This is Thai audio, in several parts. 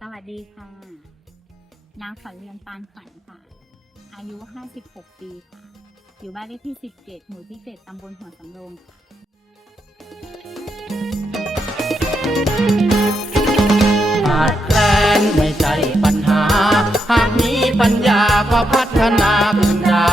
สวัสดีค่ะ นางฝันเรือนปานขันค่ะ อายุ 56 ปีค่ะ อยู่บ้านเลขที่ 17 หมู่ที่ 7 ตำบลหัวสำโรงค่ะขาดแคลนไม่ใช่ปัญหา หากมีปัญญาก็พัฒนาขึ้นได้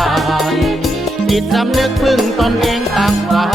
จิตสำนึกพึ่งตนเองตั้งไว้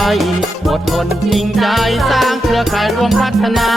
อดทนจริงใจสร้างเครือข่ายรวมพัฒนา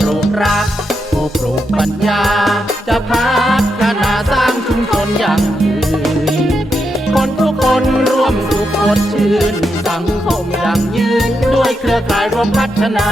ปลูกรักผู้ปลูกปัญญา จะพัฒนาสร้างชุมชนอย่างยืนคนทุกคนร่วมสุขสดชื่น สังคมอย่างยืน ด้วยเครือข่ายรวมพัฒนา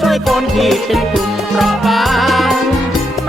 ช่วยคนที่เป็นกลุ่มเปราะบาง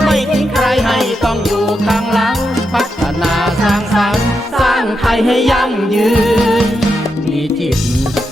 ไม่ทิ้งใครให้ต้องอยู่ข้างหลัง พัฒนาสร้างสรรค์สร้างไทยให้ยั่งยืน มีจิต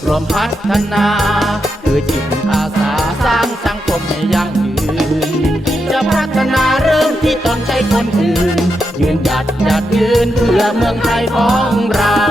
รวมพัฒนา คือจิตอาสาสร้างสังคมให้ยั่งยืน จะพัฒนาเริ่มที่ตนใจคนอื่น ยืนหยัดหยัดยืนเพื่อเมืองไทยของเราขา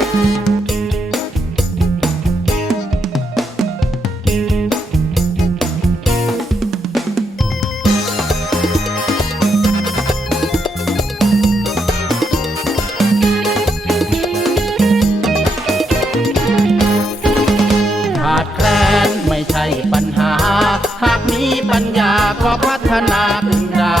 ก็พัฒนาขึ้นได้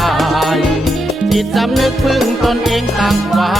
จิตสำนึกพึ่งตนเองตั้งไว้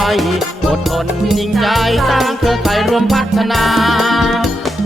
อดทนจริงใจสร้างเครือข่ายรวมพัฒนา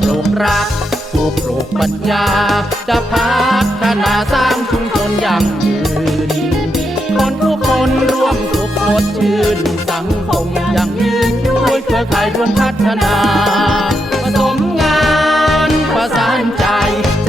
ปลูกรักผู้ปลูกปัญญา จะพัฒนาสร้างชุมชนอย่างยืนคนทุกคนร่วมสุขสดชื่นสังคมอย่างยืนด้วยเครือข่ายรวมพัฒนาผสมงานประสานใจ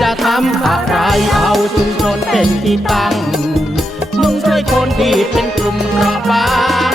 จะทำอะไร เอาชุมชนเป็นที่ตั้งมุ่งช่วยคนที่เป็นกลุ่มเปราะบาง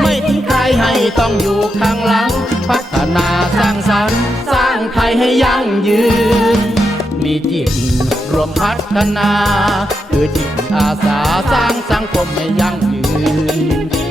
ไม่ทิ้งใครให้ต้องอยู่ข้างหลัง พัฒนาสร้างสรรค์ สร้างไทยให้ยั่งยืน มีจิตรวมพัฒนา คือจิตอาสาสร้างสังคมให้ยั่งยืน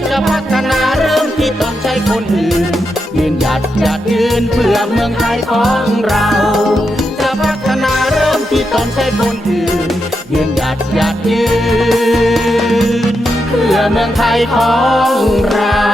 จะพัฒนาเริ่มที่ตนใช้คนอื่น ยืนหยัดหยัดยืนเพื่อเมืองไทยของเรา ที่ตนใช้คนอื่น ยืนหยัดหยัดยืน เพื่อเมืองไทยของเรา